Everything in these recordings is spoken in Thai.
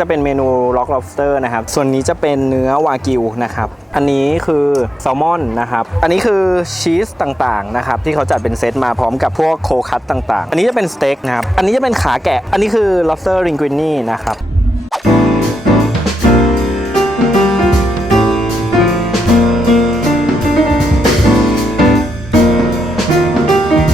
จะเป็นเมนู Rock Lobster นะครับ ส่วนนี้จะเป็นเนื้อวากิวนะครับ อันนี้คือแซลมอนนะครับ อันนี้คือชีสต่างๆนะครับที่เขาจัดเป็นเซตมาพร้อมกับพวกโคคัตต่างๆ อันนี้จะเป็นสเต็กนะครับ อันนี้จะเป็นขาแกะ อันนี้คือ lobster linguine นะครับ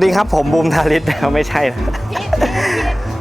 วัสดีครับผมบูมทาริสนะครับไม่ใช่นะ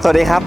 สวัสดีครับ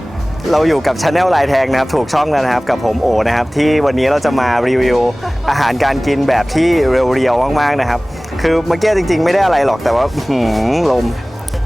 เราอยู่กับชาแนลลายแทงนะครับ ถูกช่องแล้วนะครับกับผมโอนะครับ ที่วันนี้เราจะมารีวิวอาหารการกินแบบที่เรียวๆมากๆนะครับ คือเมื่อกี้จริง ๆ ไม่ได้อะไรหรอกแต่ว่าหืมลม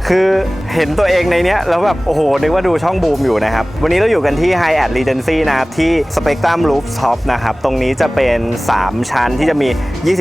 คือเห็นตัวเองในเนี้ยแล้วแบบ โอ้โหนึกว่าดูช่องบูมอยู่นะครับ วันนี้เราอยู่กันที่ High at Regency นะครับ ที่ Spectrum Rooftop นะครับ ตรงนี้จะเป็น 3 ชั้นที่จะมี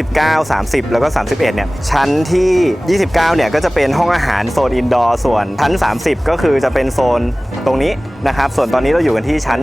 29 30 แล้วก็ 31 เนี่ย ชั้นที่ 29 เนี่ย ก็จะเป็นห้องอาหารโซนอินดอร์ส่วนชั้น 30 ก็คือจะเป็นโซนตรงนี้นะครับ ส่วนตอนนี้เราอยู่กันที่ชั้น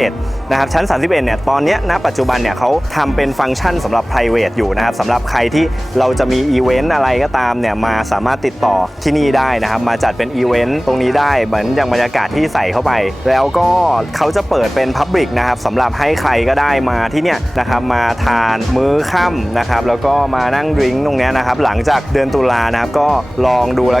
31 นะครับ ชั้น 31 เนี่ย ตอนเนี้ยณปัจจุบันเนี่ยเขาทำเป็นฟังก์ชันสำหรับ private อยู่นะครับสำหรับใครที่เราจะมีอีเวนต์อะไรก็ตามเนี่ยมาสามารถติดต่อที่นี่ได้นะครับมาจัดเป็นอีเวนต์ตรงนี้ได้เหมือนอย่างบรรยากาศที่ใส่เข้าไป แล้วก็เขาจะเปิดเป็น Public นะครับสำหรับให้ใครก็ได้มาที่เนี่ยนะครับมาทานมื้อค่ำนะครับแล้วก็มานั่งดริงตรงเนี้ยนะครับหลังจากเดือนตุลานะครับก็ลองดูแล้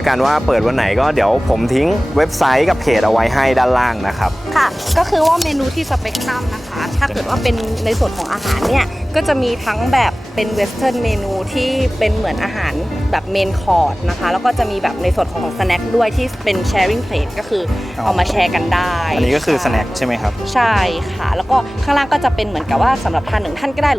วกันว่าเปิดวันไหนก็เดี๋ยวผมทิ้งเว็บไซต์กับเพจเอาไว้ให้ด้านล่างนะครับค่ะ ก็คือว่าเมนูที่สเปกตรัมนะคะ ถ้าเกิดว่าเป็นในส่วนของอาหารเนี่ยก็จะมีทั้งแบบเป็นเวสเทิร์นเมนูที่เป็นเหมือนอาหารแบบเมนคอร์สนะคะ แล้วก็จะมีแบบในส่วนของสแน็คด้วยที่เป็นแชร์ i ิ g งเพลทก็คือเอามาแชร์กันได้อันนี้ก็คือสใช่แน็คใช่ไหมครับ ใช่ค่ะ แล้วก็ข้างล่างก็จะเป็นเหมือนกับว่าสำหรับทานหนึ่งท่านก็ได้ห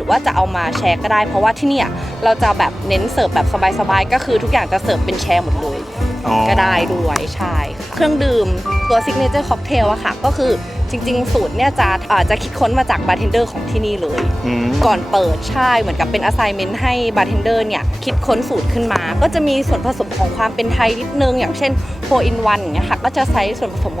รือว่าจะเอามาแชร์ก็ได้ เพราะว่าที่เนี่ยเราจะแบบเน้นเสิร์ฟแบบสบายๆก็คือทุกอย่างจะเสิร์ฟเป็นแชร์หมดเลยอ๋อก็ได้ด้วยใช่ค่ะเครื่องดื่มตัวซิกเนเจอร์ค็อกเทลอะค่ะก็คือ จริง ๆ สูตรเนี่ยจะเอ่อจะคิดค้นมาจากบาร์เทนเดอร์ของที่นี่เลย อืม ก่อนเปิดใช่เหมือนกับเป็น assignment ให้บาร์เทนเดอร์เนี่ยคิดค้นสูตรขึ้นมา ก็จะมีส่วนผสมของความเป็นไทยนิดนึง อย่างเช่น4 in 1อย่างเงี้ยค่ะก็จะใช้ส่วนผสม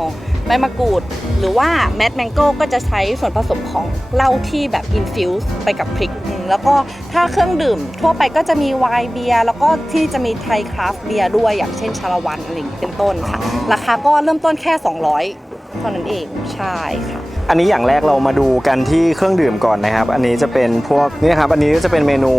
ของใบมะกรูด หรือว่าแมดแมงโก้ก็จะใช้ส่วนผสมของเหล้าที่แบบ infuse ไปกับพริกอืมแล้วก็ถ้าเครื่องดื่ม ทั่วไปก็จะมีไวน์เบียร์แล้วก็ที่จะมีไทยคราฟต์เบียร์ด้วยอย่างเช่นชาละวันอะไรอย่างนี้เป็นต้นค่ะอ๋อราคาก็เริ่มต้นแค่ 200 เท่านั้นเองใช่ค่ะ อันนี้อย่างแรกเรามาดูกันที่เครื่องดื่มก่อนนะครับ อันนี้จะเป็นพวกนี่ครับ อันนี้ก็จะเป็นเมนู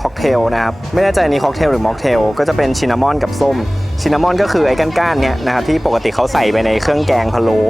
ค็อกเทลนะครับ ไม่แน่ใจอันนี้ค็อกเทลหรือม็อกเทล ก็จะเป็นชินนามอนกับส้ม ชินนามอนก็คือไอ้ก้านๆเนี่ยนะครับที่ปกติเขาใส่ไปในเครื่องแกงพะโล้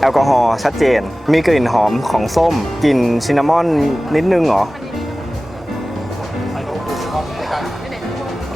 แอลกอฮอล์ชัดเจน มีกลิ่นหอมของส้ม กลิ่นชินนามอนนิดนึงเหรอ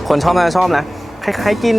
คนชอบน่าจะชอบนะ คล้ายๆกิน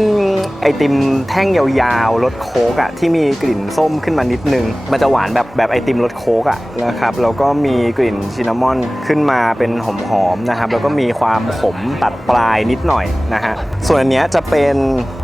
ไอติมแท่งยาวๆรสโค้กอะที่มีกลิ่นส้มขึ้นมานิดนึง มันจะหวานแบบแบบไอติมรสโค้กอะนะครับแล้วก็มีกลิ่นชินนามอนขึ้นมาเป็นหอมๆนะครับแล้วก็มีความขมตัดปลายนิดหน่อยนะฮะส่วนอันเนี้ยจะเป็น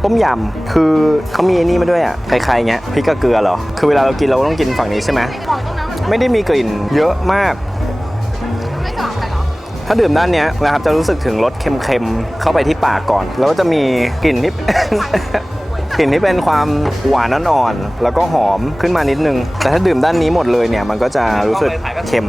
ต้มยำคือเขามีไอ้นี่มาด้วยอะคล้ายๆเงี้ยพริกกับเกลือเหรอคือเวลาเรากินเราก็ต้องกินฝั่งนี้ใช่ไหมไม่ได้มีกลิ่นเยอะมากาดื่มด้านนี้นะครับจะรู้สึกถึงรสเค็มๆ เข้าไปที่ปากก่อน แล้วก็จะมีกลิ่นที่ กลิ่นที่เป็นความหวานอ่อนๆแล้วก็หอมขึ้นมานิดนึง แต่ถ้าดื่มด้านนี้หมดเลยเนี่ยมันก็จะรู้สึกเค็ม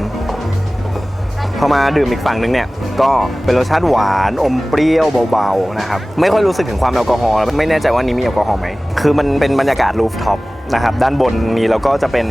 พอมาดื่มอีกฝั่งหนึ่งเนี่ยก็เป็นรสชาติหวานอมเปรี้ยวเบาๆนะครับไม่ค่อยรู้สึกถึงความแอลกอฮอล์ไม่แน่ใจว่านี้มีแอลกอฮอล์ไหมคือมันเป็นบรรยากาศรูฟท็อปนะครับด้านบนนี้เราก็จะเป็น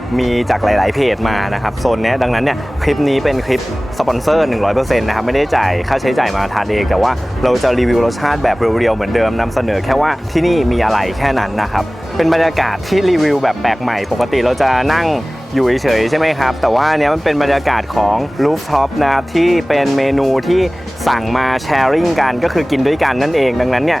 มีจากหลาย ๆ เพจมานะครับโซนนี้ดังนั้นเนี่ยคลิปนี้เป็นคลิปสปอนเซอร์ 100%นะครับไม่ได้จ่ายค่าใช้จ่ายมาทานเอง แต่ว่าเราจะรีวิวรสชาติแบบเรียวๆเหมือนเดิมนำเสนอแค่ว่าที่นี่มีอะไรแค่นั้นนะครับเป็นบรรยากาศที่รีวิวแบบแปลกใหม่ ปกติเราจะนั่งอยู่เฉยๆใช่ไหมครับ แต่ว่าเนี้ยมันเป็นบรรยากาศของรูฟท็อปนะครับที่เป็นเมนูที่สั่งมาแชร์ริ่งกันก็คือกินด้วยกันนั่นเอง ดังนั้นเนี่ย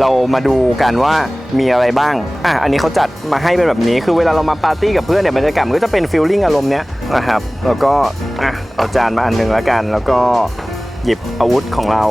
เรามาดูกันว่ามีอะไรบ้าง อะ อันนี้เขาจัดมาให้เป็นแบบนี้ คือเวลาเรามาปาร์ตี้กับเพื่อนเนี่ยบรรยากาศมันก็จะเป็นฟิลลิ่งอารมณ์เนี้ยนะครับ แล้วก็ อะ เอาจานมาอันหนึงแล้วกัน แล้วก็หยิบอาวุธของเรา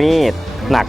มีด หนัก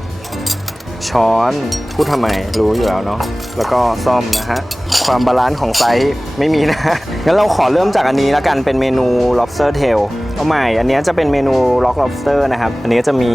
ช้อน พูดทำไม รู้อยู่แล้วเนาะ แล้วก็ซ่อมนะฮะ ความบาลานซ์ของไซส์ไม่มีนะ งั้นเราขอเริ่มจากอันนี้แล้วกัน เป็นเมนู lobster tail เอาใหม่ อันนี้จะเป็นเมนู rock lobster นะครับ อันนี้จะมี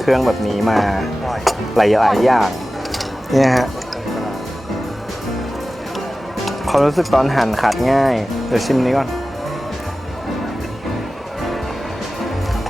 เครื่องแบบนี้มาหลายหลายอย่าง เนี่ยฮะความรู้สึกตอนหั่นขาดง่าย เดี๋ยวชิมนี้ก่อน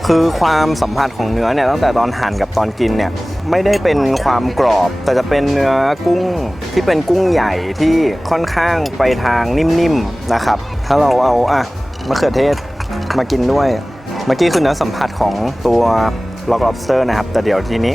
คือความสัมผัสของเนื้อเนี่ยตั้งแต่ตอนหั่นกับตอนกินเนี่ยไม่ได้เป็นความกรอบ แต่จะเป็นเนื้อกุ้งที่เป็นกุ้งใหญ่ที่ค่อนข้างไปทางนิ่มๆนะครับ ถ้าเราเอาอะมะเขือเทศมากินด้วยเมื่อกี้คือเนื้อสัมผัสของตัว Rock Lobster นะครับ แต่เดี๋ยวทีนี้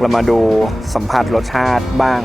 เรามาดูสัมผัสรสชาติบ้าง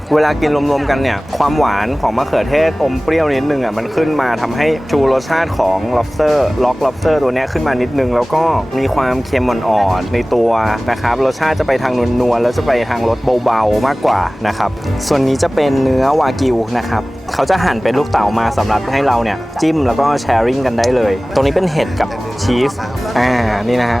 เวลากินรวมๆกันเนี่ยความหวานของมะเขือเทศอมเปรี้ยวนิดนึงอะมันขึ้นมาทำให้ชูรสชาติของ lobster lock lobster ตัวเนี้ยขึ้นมานิดนึง แล้วก็มีความเค็มอ่อนๆในตัวนะครับรสชาติจะไปทางนวลๆแล้วจะไปทางรสเบาๆมากกว่านะครับส่วนนี้จะเป็นเนื้อวากิวนะครับเขาจะหั่นเป็นลูกเต๋ามาสำหรับให้เราเนี่ยจิ้มแล้วก็แชร์ริ่งกันได้เลย ตรงนี้เป็นเห็ดกับชีสอ่านี่นะฮะ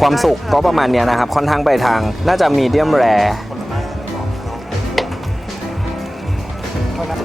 ความสุกก็ประมาณเนี้ยนะครับค่อนข้างไปทางน่าจะมีเดียมแร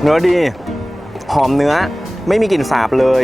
เนื้อดี หอมเนื้อไม่มีกลิ่นสาบเลย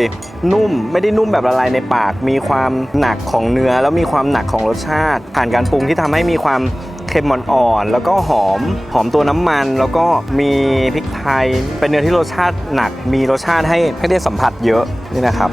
นุ่มไม่ได้นุ่มแบบละลายในปาก มีความหนักของเนื้อ แล้วมีความหนักของรสชาติ ผ่านการปรุงที่ทำให้มีความเค็มอ่อนๆแล้วก็หอมหอมตัวน้ำมัน แล้วก็มีพริกไทย เป็นเนื้อที่รสชาติหนัก มีรสชาติให้ให้ได้สัมผัสเยอะนี่นะครับ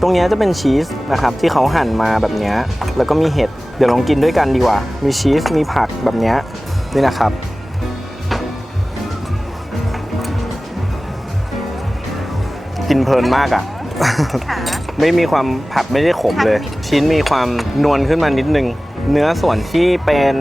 ตรงนี้จะเป็นชีสนะครับที่เขาหั่นมาแบบนี้แล้วก็มีเห็ดเดี๋ยวลองกินด้วยกันดีกว่า มีชีสมีผักแบบนี้ นี่นะครับ กินเพลินมากอะ่ะ ค่ะ ไม่มีความผักไม่ได้ขมเลย ชิ้นมีความนวลขึ้นมานิดนึง เนื้อส่วนที่เป็น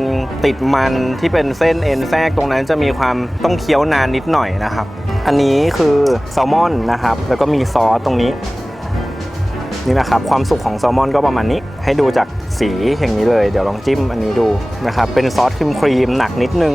ติดมันที่เป็นเส้นเอ็นแทรกตรงนั้นจะมีความต้องเคี้ยวนานนิดหน่อยนะครับ อันนี้คือแซลมอนนะครับ แล้วก็มีซอสตรงนี้ นี่นะครับ ความสุกของแซลมอนก็ประมาณนี้ ให้ดูจาก สีอย่างนี้เลย เดี๋ยวลองจิ้มอันนี้ดูนะครับ เป็นซอสครีมครีมหนักนิดนึง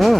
อืม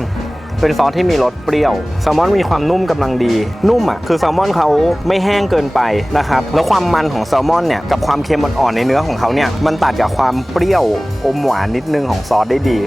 เป็นซอสที่มีรสเปรี้ยวแซลมอนมีความนุ่มกำลังดี นุ่มอะคือแซลมอนเขาไม่แห้งเกินไปนะครับแล้วความมันของแซลมอนเนี่ยกับความเค็มอ่อนๆในเนื้อของเขาเนี่ยมันตัดกับความเปรี้ยวอมหวานนิดนึงของซอสได้ดี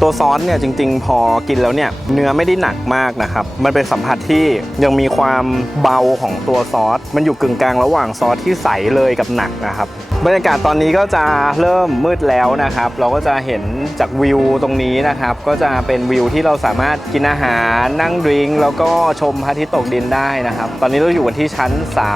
ตัวซอสเนี่ยจริง ๆ พอกินแล้วเนี่ยเนื้อไม่ได้หนักมากนะครับ มันเป็นสัมผัสที่ยังมีความเบาของตัวซอส มันอยู่กึ่งกลางระหว่างซอสที่ใสเลยกับหนักนะครับบรรยากาศตอนนี้ก็จะเริ่มมืดแล้วนะครับ เราก็จะเห็นจากวิวตรงนี้นะครับ ก็จะเป็นวิวที่เราสามารถกินอาหารนั่งดื่มแล้วก็ชมพระอาทิตย์ตกดินได้นะครับ ตอนนี้เราอยู่กันที่ชั้น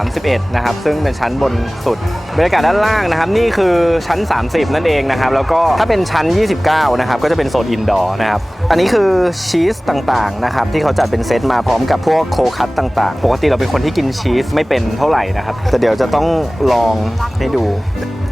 31 นะครับ ซึ่งเป็นชั้นบนสุด บรรยากาศด้านล่างนะครับนี่คือชั้น 30 นั่นเองนะครับแล้วก็ถ้าเป็นชั้น 29 นะครับก็จะเป็นโซนอินดอร์นะครับอันนี้คือชีสต่างๆนะครับที่เขาจัดเป็นเซตมาพร้อมกับพวกโคคัตต่างๆ ปกติเราเป็นคนที่กินชีสไม่เป็นเท่าไหร่นะครับแต่เดี๋ยวจะต้องลองให้ดู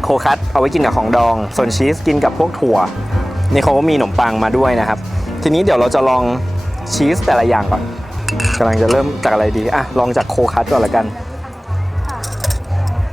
โคคัตเอาไว้กินกับของดอง ส่วนชีสกินกับพวกถั่วนี่เขาก็มีขนมปังมาด้วยนะครับ ทีนี้เดี๋ยวเราจะลองชีสแต่ละอย่างก่อนกำลังจะเริ่มจากอะไรดีอะลองจากโคคัตก่อนละกัน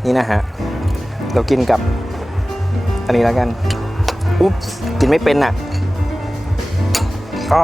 นี่นะฮะ เรากินกับ อันนี้แล้วกัน อุ๊บกินไม่เป็นอะก็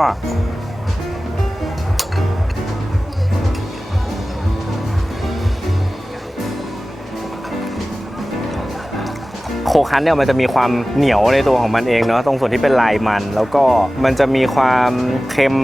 โคคันเนี่ยมันจะมีความเหนียวในตัวของมันเองเนาะตรงส่วนที่เป็นลายมัน แล้วก็มันจะมีความเค็ม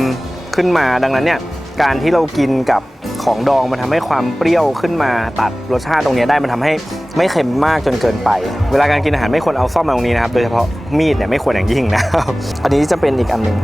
ขึ้นมาดังนั้นเนี่ย การที่เรากินกับของดองมันทำให้ความเปรี้ยวขึ้นมาตัดรสชาติตรงนี้ได้มันทำให้ไม่เค็มมากจนเกินไป เวลาการกินอาหารไม่ควรเอาซ่อมมาตรงนี้นะครับ โดยเฉพาะมีดเนี่ยไม่ควรอย่างยิ่งนะครับอันนี้จะเป็นอีกอันหนึ่ง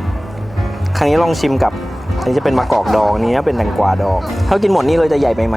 ครั้งนี้ลองชิมกับอันนี้จะเป็นมะกอกดองนี้เป็นแตงกวาดองถ้ากินหมดนี่เลยจะใหญ่ไปไหม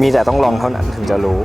มีแต่ต้องลองเท่านั้นถึงจะรู้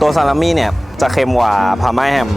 ตัวซาลามี่เนี่ยจะเค็มกว่าพาร์มาแฮม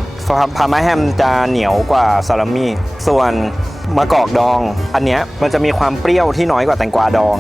พาร์มาแฮมจะเหนียวกว่าซาลามี่ส่วน มะกอกดอง อันเนี้ยมันจะมีความเปรี้ยวที่น้อยกว่าแตงกวาดอง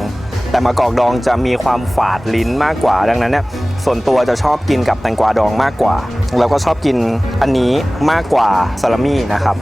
แต่มะกอกดองจะมีความฝาดลิ้นมากกว่า ดังนั้นเนี่ยส่วนตัวจะชอบกินกับแตงกวาดองมากกว่า แล้วก็ชอบกินอันนี้มากกว่าซาลามี่นะครับ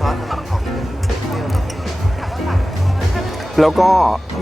แล้วก็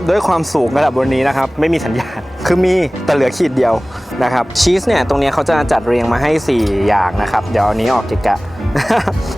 ด้วยความสูงระดับบนนี้นะครับ ไม่มีสัญญาณ คือมีแต่เหลือขีดเดียวนะครับชีสเนี่ยตรงนี้เขาจะจัดเรียงมาให้ 4 อย่างนะครับ เดี๋ยวอันนี้ออกเกะกะ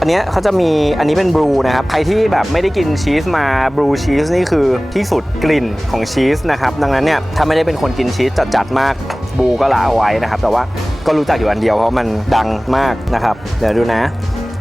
อันนี้เขาจะมีอันนี้เป็นบลูนะครับ ใครที่แบบไม่ได้กินชีสมาบลูชีสนี่คือที่สุดกลิ่นของชีสนะครับ ดังนั้นเนี่ยถ้าไม่ได้เป็นคนกินชีสจัดๆมากบลูก็ละเอาไว้นะครับ แต่ว่าก็รู้จักอยู่อันเดียวเพราะมันดังมากนะครับ เดี๋ยวดูนะ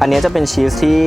อันนี้จะเป็นชีสที่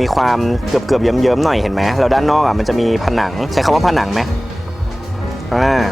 มีความเกือบๆเยิ้มๆหน่อยเห็นไหมแล้วด้านนอกอะมันจะมีผนัง ใช้คำว่าผนังไหมอ่า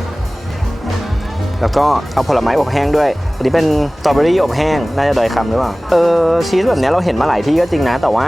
แล้วก็เอาผลไม้อบแห้งด้วย อันนี้เป็นสตรอเบอรี่อบแห้ง น่าจะดอยคำหรือเปล่า เออชีสแบบนี้เราเห็นมาหลายที่ก็จริงนะ แต่ว่า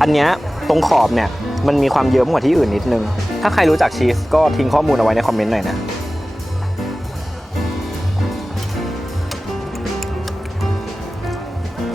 อันเนี้ยตรงขอบเนี่ยมันมีความเยิ้มกว่าที่อื่นนิดนึง ถ้าใครรู้จักชีสก็ทิ้งข้อมูลเอาไว้ในคอมเมนต์หน่อยนะ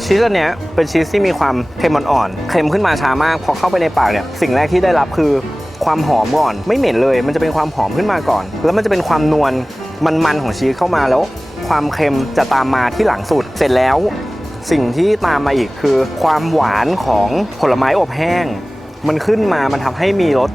ชีสอันนี้เป็นชีสที่มีความเค็มอ่อนๆเค็มขึ้นมาช้ามาก พอเข้าไปในปากเนี่ย สิ่งแรกที่ได้รับคือความหอมก่อน ไม่เหม็นเลย มันจะเป็นความหอมขึ้นมาก่อน แล้วมันจะเป็นความนวล มันๆของชีสเข้ามาแล้ว ความเค็มจะตามมาที่หลังสุด เสร็จแล้ว สิ่งที่ตามมาอีกคือ ความหวานของผลไม้อบแห้ง มันขึ้นมามันทำให้มีรส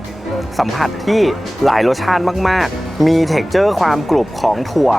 สัมผัสที่หลายรสชาติมาก ๆ มีเท็กเจอร์ความกรุบของถั่ว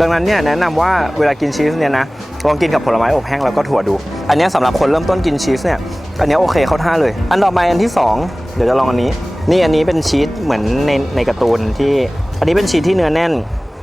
ดังนั้นเนี่ยแนะนำว่าเวลากินชีสเนี่ยนะลองกินกับผลไม้อบแห้งแล้วก็ถั่วดู อันนี้ยสำหรับคนเริ่มต้นกินชีสเนี่ย อันนี้โอเคเข้าท่าเลย อันต่อไปอันที่สองเดี๋ยวจะลองอันนี้ นี่อันนี้เป็นชีสเหมือนในในการ์ตูนที่ อันนี้เป็นชีสที่เนื้อแน่น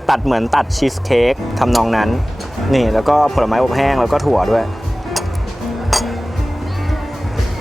ตัดเหมือนตัดชีสเค้กทำนองนั้น นี่แล้วก็ผลไม้อบแห้งแล้วก็ถั่วด้วย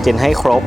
กินให้ครบ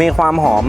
มีความหอม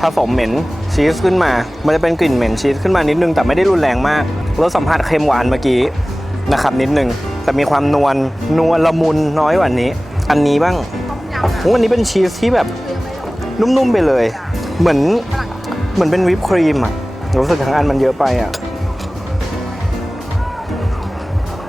ผสมเหม็นชีสขึ้นมา มันจะเป็นกลิ่นเหม็นชีสขึ้นมานิดนึง แต่ไม่ได้รุนแรงมากรสสัมผัสเค็มหวานเมื่อกี้นะครับนิดนึง แต่มีความนวลนวลละมุนน้อยกว่านี้ อันนี้บ้างโอ้อันนี้เป็นชีสที่แบบนุ่มๆไปเลย เหมือนเหมือนเป็นวิปครีมอะ รู้สึกทั้งอันมันเยอะไปอะ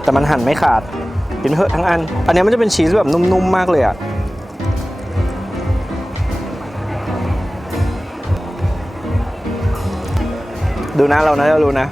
แต่มันหั่นไม่ขาดกินเถอะทั้งอัน อันนี้มันจะเป็นชีสแบบนุ่มๆมากเลยอะดูนะเรานะจะรู้นะ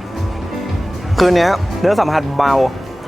คือเนี้ยเนื้อสัมผัสเบา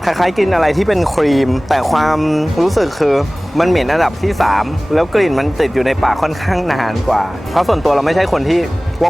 คล้ายๆกินอะไรที่เป็นครีม แต่ความรู้สึกคือ มันเหม็นอันดับที่ 3 แล้วกลิ่นมันติดอยู่ในปากค่อนข้างนานกว่า เพราะส่วนตัวเราไม่ใช่คนที่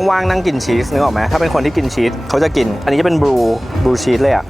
ว่างๆนั่งกินชีสนึกออกไหมถ้าเป็นคนที่กินชีสเขาจะกิน อันนี้จะเป็นบลูบลูชีสเลยอะ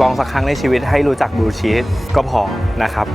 ลองสักครั้งในชีวิตให้รู้จักบลูชีสก็พอนะครับ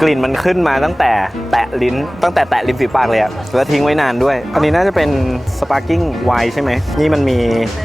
กลิ่นมันขึ้นมาตั้งแต่แตะลิ้น ตั้งแต่แตะริมฝีปากเลยอะแล้วทิ้งไว้นานด้วย อันนี้น่าจะเป็นสปาร์กิ้งไวน์ใช่ไหม นี่มันมี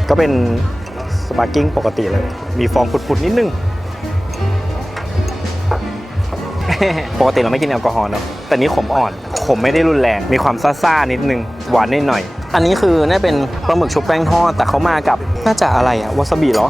ก็เป็นสปาร์กิ้งปกติเลย มีฟองผุดๆนิดนึง ปกติเราไม่กินแอลกอฮอล์เนาะแต่นี้ขมอ่อน ขมไม่ได้รุนแรง มีความซ่าๆนิดนึง หวานนิดหน่อย อันนี้คือน่าเป็นปลาหมึกชุบแป้งทอดแต่เขามากับน่าจะอะไรอะวาซาบิเหรอ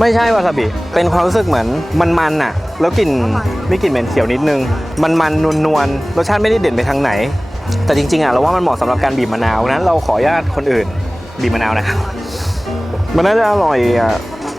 ไม่ใช่วาซาบิ เป็นความรู้สึกเหมือนมันๆน่ะแล้วกลิ่นไม่กลิ่นเหม็นเขียวนิดนึง มันมันนวลนวลๆรสชาติไม่ได้เด่นไปทางไหน แต่จริงๆอะเราว่ามันเหมาะสำหรับการบีบมะนาวนั้นเราขออนุญาตคนอื่นบีบมะนาวนะครับ มันน่าจะอร่อยอะ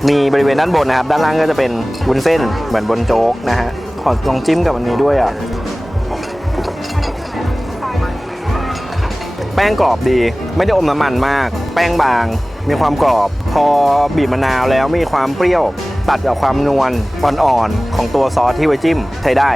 มีบริเวณด้านบนนะครับ ด้านล่างก็จะเป็นวุ้นเส้นเหมือนบนโจ๊กนะฮะ ขอลองจิ้มกับอันนี้ด้วยอะ แป้งกรอบดี ไม่ได้อมน้ำมันมาก แป้งบาง มีความกรอบ พอบีบมะนาวแล้วมีความเปรี้ยว ตัดกับความนวลอ่อนๆของตัวซอสที่ไว้จิ้มใช้ได้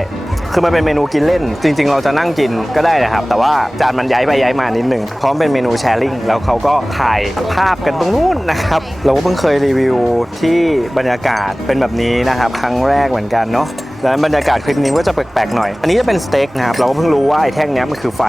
คือมันเป็นเมนูกินเล่น จริง ๆ เราจะนั่งกินก็ได้นะครับ แต่ว่าจานมันย้ายไปย้ายมานิดนึงเพราะมันเป็นเมนูแชร์ลิงแล้วเขาก็ถ่ายภาพกันตรงนู้นนะครับ เราก็เพิ่งเคยรีวิวที่บรรยากาศเป็นแบบนี้นะครับ ครั้งแรกเหมือนกันเนาะแล้วบรรยากาศคลิปนี้ก็จะแปลกๆหน่อย อันนี้จะเป็นสเต็กนะครับ เราก็เพิ่งรู้ว่าไอ้แท่งนี้มันคือไฟ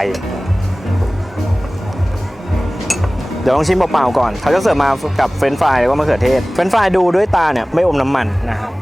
เดี๋ยวลองชิมเปล่าๆก่อน เขาจะเสิร์ฟมากับเฟรนฟรายแล้วก็มะเขือเทศ เฟรนฟรายดูด้วยตาเนี่ยไม่อมน้ำมันนะครับ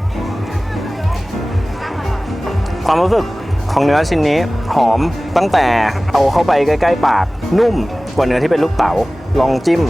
ความรู้สึกของเนื้อชิ้นนี้หอมตั้งแต่เอาเข้าไปใกล้ ๆ ปากนุ่มกว่าเนื้อที่เป็นลูกเต๋าลองจิ้ม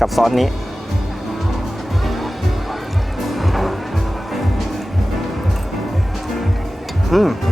กับซอสนี้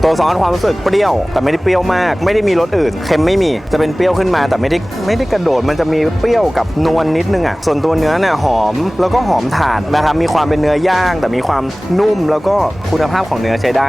ตัวซอสความรู้สึกเปรี้ยว แต่ไม่ได้เปรี้ยวมาก ไม่ได้มีรสอื่น เค็มไม่มี จะเป็นเปรี้ยวขึ้นมาแต่ไม่ได้ไม่ได้กระโดด มันจะมีเปรี้ยวกับนวลนิดนึงอะ ส่วนตัวเนื้อเนี่ยหอมแล้วก็หอมถ่านนะครับ มีความเป็นเนื้อย่าง แต่มีความนุ่มแล้วก็คุณภาพของเนื้อใช้ได้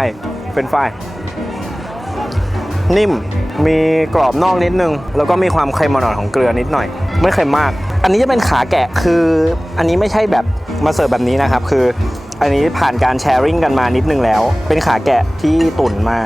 เป็นไฟรายนิ่ม มีกรอบนอกนิดนึง แล้วก็มีความเค็มอ่อนของเกลือนิดหน่อย ไม่เค็มมาก อันนี้จะเป็นขาแกะคือ อันนี้ไม่ใช่แบบมาเสิร์ฟแบบนี้นะครับ คือ อันนี้ผ่านการแชร์ริ่งกันมานิดนึงแล้ว เป็นขาแกะที่ตุ๋นมา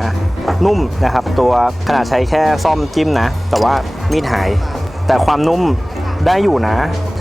นุ่มนะครับ ตัวขนาดใช้แค่ซ่อมจิ้มนะ แต่ว่ามีดหาย แต่ความนุ่มได้อยู่นะ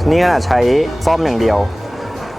นี่ขนาดใช้ซ่อมอย่างเดียว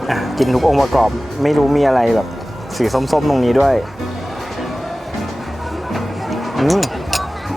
อะกินทุกองค์ประกอบไม่รู้มีอะไรแบบสีส้มๆตรงนี้ด้วย อืม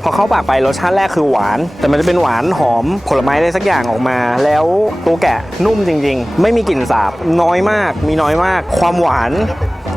พอเข้าปากไปรสชาติแรกคือหวาน แต่มันจะเป็นหวานหอมผลไม้อะไรสักอย่างออกมา แล้วตัวแกะนุ่มจริง ๆ ไม่มีกลิ่นสาบน้อยมาก มีน้อยมาก ความหวาน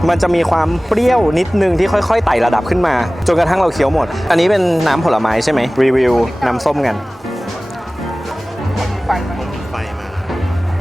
มันจะมีความเปรี้ยวนิดนึงที่ค่อยๆไต่ระดับขึ้นมา จนกระทั่งเราเคี้ยวหมด อันนี้เป็นน้ำผลไม้ใช่ไหมรีวิวน้ำส้มกัน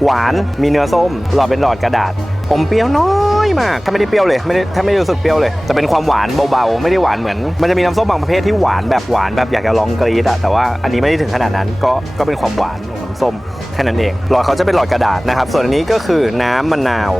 หวานมีเนื้อส้มหลอดเป็นหลอดกระดาษ อมเปรี้ยวน้อยมากถ้าไม่ได้เปรี้ยวเลยไม่ได้ถ้าไม่ได้รู้สึกเปรี้ยวเลย จะเป็นความหวานเบาๆ ไม่ได้หวานเหมือน มันจะมีน้ำส้มบางประเภทที่หวานแบบหวานแบบอยากจะลองกรีดอะแต่ว่าอันนี้ไม่ได้ถึงขนาดนั้นก็ก็เป็นความหวานของน้ำส้มแค่นั้นเอง หลอดเขาจะเป็นหลอดกระดาษนะครับ ส่วนอันนี้ก็คือน้ำมะนาว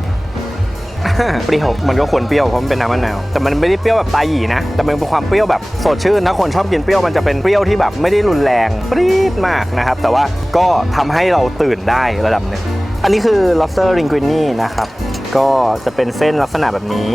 เปรี้ยวมันก็ควรเปรี้ยวเพราะมันเป็นน้ำมะนาวแต่มันไม่ได้เปรี้ยวแบบตายหยีนะแต่มันเป็นความเปรี้ยวแบบสดชื่นนะคนชอบกินเปรี้ยวมันจะเป็นเปรี้ยวที่แบบไม่ได้รุนแรงปรี๊ดมากนะครับ แต่ว่าก็ทำให้เราตื่นได้ระดับหนึ่งอันนี้คือ lobster linguine นะครับ ก็จะเป็นเส้นลักษณะแบบนี้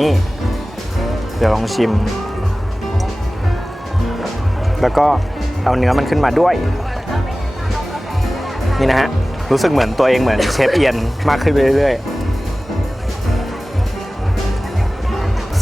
เดี๋ยวลองชิม แล้วก็เอาเนื้อมันขึ้นมาด้วย นี่นะฮะ รู้สึกเหมือนตัวเองเหมือนเชฟเอียนมากขึ้นไปเรื่อยๆ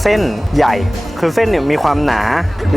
เส้นใหญ่คือเส้นเนี่ยมีความหนา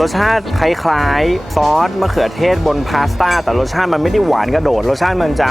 รสชาติคล้ายๆ ซอสมะเขือเทศบนพาสต้า แต่รสชาติมันไม่ได้หวานกระโดด รสชาติมันจะ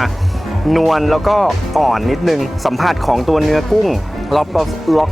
นวลแล้วก็อ่อนนิดนึง สัมผัสของตัวเนื้อกุ้ง ล็อกล็อกล็อก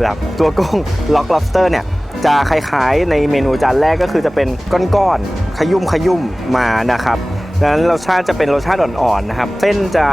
แบบตัวกุ้งล็อก lobster เนี่ยจะคล้ายๆในเมนูจานแรกก็คือจะเป็นก้อนๆขยุ่มขยุ่มมานะครับดังนั้นรสชาติจะเป็นรสชาติอ่อนๆนะครับ เส้นจะ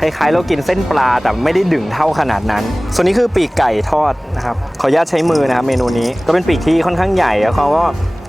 คล้ายๆเรากินเส้นปลาแต่ไม่ได้ดึงเท่าขนาดนั้น ส่วนนี้คือปีกไก่ทอดนะครับ ขออนุญาตใช้มือนะครับเมนูนี้ก็เป็นปีกที่ค่อนข้างใหญ่แล้วเขาก็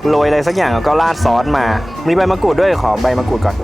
โรยอะไรสักอย่างแล้วก็ราดซอสมา มีใบมะกรูดด้วยขอใบมะกรูดก่อน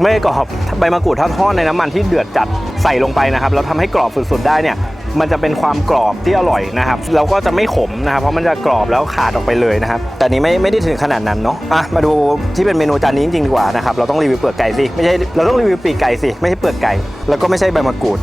ไม่กรอบใบมะกรูดถ้าทอดในน้ำมันที่เดือดจัดใส่ลงไปนะครับแล้วทำให้กรอบสุดๆได้เนี่ยมันจะเป็นความกรอบที่อร่อยนะครับแล้วก็จะไม่ขมนะครับ เพราะมันจะกรอบแล้วขาดออกไปเลยนะครับ แต่นนี้ไม่ไม่ได้ถึงขนาดนั้นเนาะอะมาดูที่เป็นเมนูจานนี้จริงๆดีกว่านะครับเราต้องรีวิวเปลือกไก่สิไม่ใช่เราต้องรีวิวปีกไก่สิไม่ใช่เปลือกไก่ แล้วก็ไม่ใช่ใบมะกรูด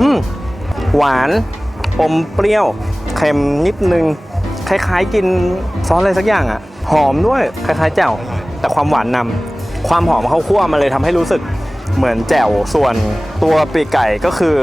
อืมหวานอมเปรี้ยวเค็มนิดนึง คล้ายๆกินซอสอะไรสักอย่างอะหอมด้วยคล้ายๆแจ่วแต่ความหวานนำความหอมข้าวคั่วมันเลยทำให้รู้สึกเหมือนแจ่วส่วนตัวปีกไก่ก็คือ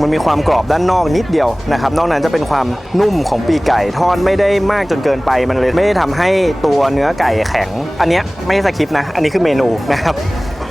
มันมีความกรอบด้านนอกนิดเดียวนะครับ นอกนั้นจะเป็นความนุ่มของปีกไก่ทอดไม่ได้มากจนเกินไป มันเลยไม่ได้ทำให้ตัวเนื้อไก่แข็ง อันนี้ไม่สคริปนะ อันนี้คือเมนูนะครับ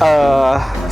เออ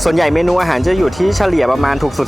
ส่วนใหญ่เมนูอาหารจะอยู่ที่เฉลี่ยประมาณถูกสุด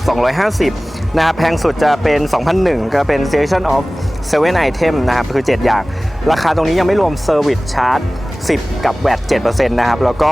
250 นะครับแพงสุดจะเป็น 2001 ก็เป็น selection of 7 item นไอเทมนะครับคือ 7 อย่าง ราคาตรงนี้ยังไม่รวม service charge 10 กับ VAT 7%นะครับ แล้วก็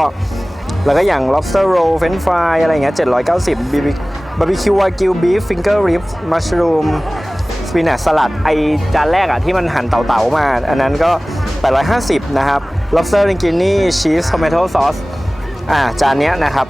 แล้วก็อย่าง lobster roll french fry อะไรอย่างเงี้ย790 BB barbecue wagyu beef finger ribs mushroom สปินัชสลัดไอจานแรกอะที่มันหั่นเต๋าๆมา อันนั้นก็ 850 นะครับ lobster linguine cheese tomato sauce อ่าจานเนี้ยนะครับ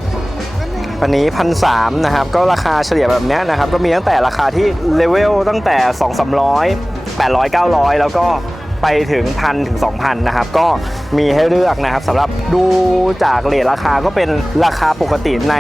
อันนี้พันสนะครับ ก็ราคาเฉลี่ยแบบเนี้ยนะครับ ก็มีตั้งแต่ราคาที่เลเวลตั้งแต่ 2 3 0 0 800 900 แล้วก็ไปถึงพันถึง 2,000 นะครับ ก็มีให้เลือกนะครับสำหรับดูจากเลทราคาก็เป็นราคาปกติใน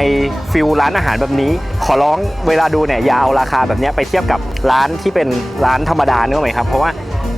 ฟิลร้านอาหารแบบนี้ ขอร้องเวลาดูเนี่ยอย่าเอาราคาแบบนี้ไปเทียบกับร้านที่เป็นร้านธรรมดาเนื้อไหมครับเพราะว่า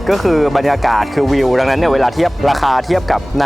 ก็คือบรรยากาศคือวิว ดังนั้นเนี่ยเวลาเทียบราคาเทียบกับใน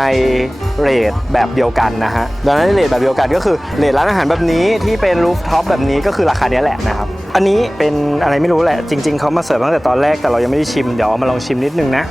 เรทแบบเดียวกันนะฮะดังนั้นเรทแบบเดียวกันก็คือเรทร้านอาหารแบบนี้ที่เป็นรูฟท็อปแบบนี้ก็คือราคาเนี้ยแหละนะครับอันนี้เป็นอะไรไม่รู้แหละจริง ๆเขามาเสิร์ฟตั้งแต่ตอนแรกแต่เรายังไม่ได้ชิมเดี๋ยวเอามาลองชิมนิดนึงนะ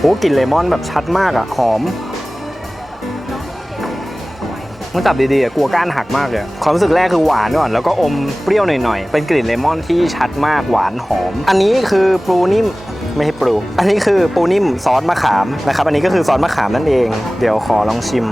โอ้กลิ่นเลมอนแบบชัดมากอะหอมต้อจับดีๆอะกลัวก้านหักมากเลยความรู้สึกแรกคือหวานก่อนแล้วก็อมเปรี้ยวหน่อยๆ เป็นกลิ่นเลมอนที่ชัดมากหวานหอม อันนี้คือปูนิ่ม ไม่ใช่ปลูอันนี้คือปูนิ่มซอสมะขามนะครับ อันนี้ก็คือซอสมะขามนั่นเอง เดี๋ยวขอลองชิม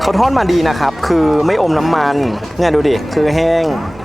เขาทอดมาดีนะครับ คือไม่อมน้ำมัน เนี่ยดูดิ คือแห้ง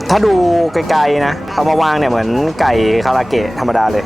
ถ้าดูไกลๆนะ เอามาวางเนี่ยเหมือนไก่คาราเกะธรรมดาเลย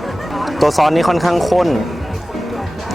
ตัวซอสนี่ค่อนข้างข้น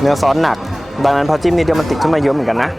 เนื้อซอสหนัก ดังนั้นพอจิ้มนิดเดียวมันติดขึ้นมาเยอะเหมือนกันนะ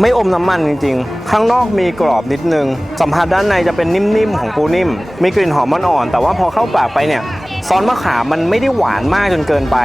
ไม่อมน้ำมันจริงๆ ข้างนอกมีกรอบนิดนึง สัมผัสด้านในจะเป็นนิ่มๆ ของปูนิ่ม มีกลิ่นหอมอ่อนๆแต่ว่าพอเข้าปากไปเนี่ย ซอสมะขามมันไม่ได้หวานมากจนเกินไป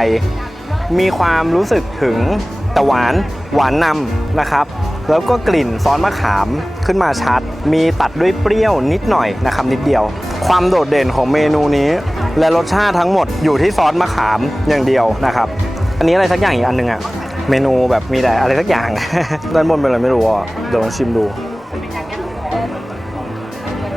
มีความรู้สึกถึงแต่หวานหวานนำนะครับ แล้วก็กลิ่นซอสมะขามขึ้นมาชัด มีตัดด้วยเปรี้ยวนิดหน่อยนะครับนิดเดียว ความโดดเด่นของเมนูนี้ และรสชาติทั้งหมดอยู่ที่ซอสมะขามอย่างเดียวนะครับ อันนี้อะไรสักอย่างอีกอันหนึงอะ เมนูแบบมีแต่อะไรสักอย่าง ด้านบนเป็นอะไรไม่รู้อะเดี๋ยวลองชิมดู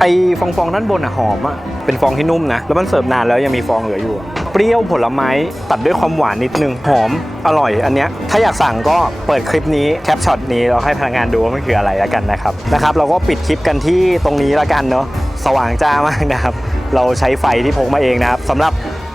ไอฟองฟองด้านบนอะหอมอะ เป็นฟองที่นุ่มนะ แล้วมันเสิร์ฟนานแล้วยังมีฟองเหลืออยู่ เปรี้ยวผลไม้ตัดด้วยความหวานนิดนึง หอม อร่อย อันเนี้ย ถ้าอยากสั่งก็เปิดคลิปนี้แคปช็อตนี้เราให้พนักงานดูว่ามันคืออะไรแล้วกันนะครับ นะครับ เราก็ปิดคลิปกันที่ตรงนี้แล้วกันเนาะ สว่างจ้ามากนะครับ เราใช้ไฟที่พกมาเองนะครับสำหรับ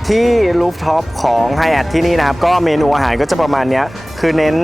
ที่รูฟท็อปของไฮแอทที่นี่นะครับ ก็เมนูอาหารก็จะประมาณนี้คือเน้น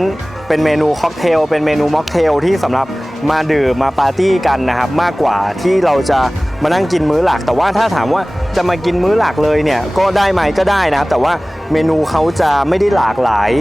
เป็นเมนูค็อกเทลเป็นเมนูม็อกเทลที่สำหรับมาดื่มมาปาร์ตี้กันนะครับ มากกว่าที่เราจะมานั่งกินมื้อหลัก แต่ว่าถ้าถามว่าจะมากินมื้อหลักเลยเนี่ยก็ได้ไหมก็ได้นะครับ แต่ว่าเมนูเขาจะไม่ได้หลากหลาย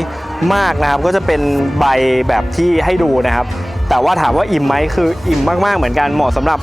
มากนะครับ ก็จะเป็นใบแบบที่ให้ดูนะครับ แต่ว่าถามว่าอิ่มไหมคืออิ่มมากๆเหมือนกันเหมาะสำหรับ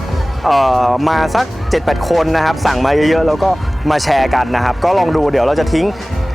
เออมาสัก 7-8 คนนะครับ สั่งมาเยอะๆ แล้วก็ มาแชร์กันนะครับ ก็ลองดูเดี๋ยวเราจะทิ้ง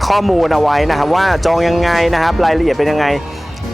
ข้อมูลเอาไว้นะครับ ว่าจองยังไงนะครับ รายละเอียดเป็นยังไง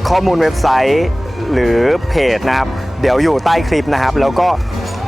ข้อมูลเว็บไซต์หรือเพจนะครับ เดี๋ยวอยู่ใต้คลิปนะครับ แล้วก็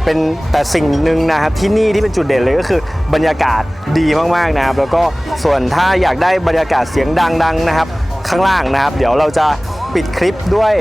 เป็นแต่สิ่งหนึ่งนะครับที่นี่ที่เป็นจุดเด่นเลยก็คือบรรยากาศดีมากๆนะครับ แล้วก็ส่วนถ้าอยากได้บรรยากาศเสียงดังๆนะครับ ข้างล่างนะครับ เดี๋ยวเราจะปิดคลิปด้วย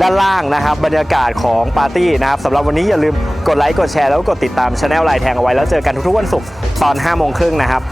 ด้านล่างนะครับ บรรยากาศของปาร์ตี้นะครับสำหรับวันนี้อย่าลืมกดไลค์กดแชร์แล้วกดติดตามช anel ไลน์แทงเอาไว้แล้วเจอกันทุกๆวันศุกร์ ตอน5โมงครึ่งนะครับ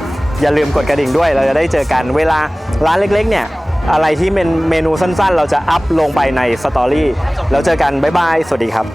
อย่าลืมกดกระดิ่งด้วยเราจะได้เจอกันเวลาร้านเล็กๆ เนี่ย อะไรที่เป็นเมนูสั้นๆ เราจะอัพลงไปในสตอรี่แล้วเจอกันบ๊ายบายสวัสดีครับ